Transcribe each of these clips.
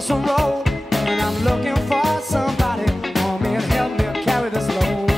road, and I'm looking for somebody help me carry this load.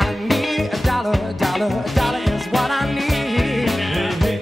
I need a dollar, a dollar, a dollar is what I need.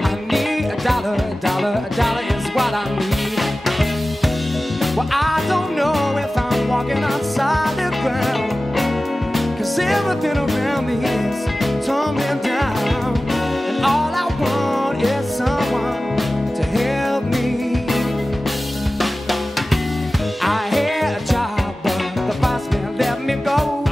I need a dollar, a dollar, a dollar is what I need. Well, I don't know if I'm walking everything around me is tumbling down,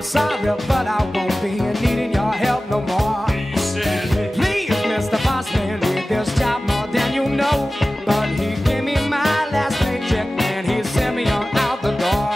I'm sorry, but I won't be needing your help no more. Please, Mr. Bossman, this job more than you know. But he gave me my last paycheck and he sent me on out the door.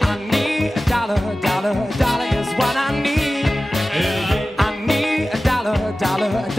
I need a dollar, dollar, dollar is what I need. yeah, I need a dollar, dollar, dollar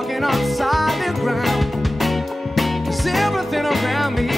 walking on solid ground. Cause everything around me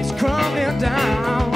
is crumbling down.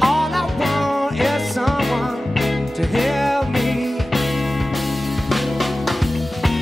All I want is someone to help me.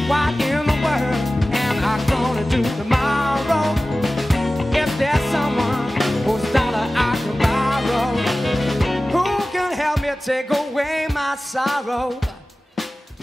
What in the world am I gonna do tomorrow? If there's someone whose dollar I can borrow, who can help me take away my sorrow?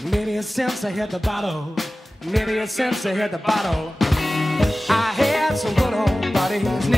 Maybe a since I hit the bottle. Maybe a since I hit the bottle. I had some good old buddies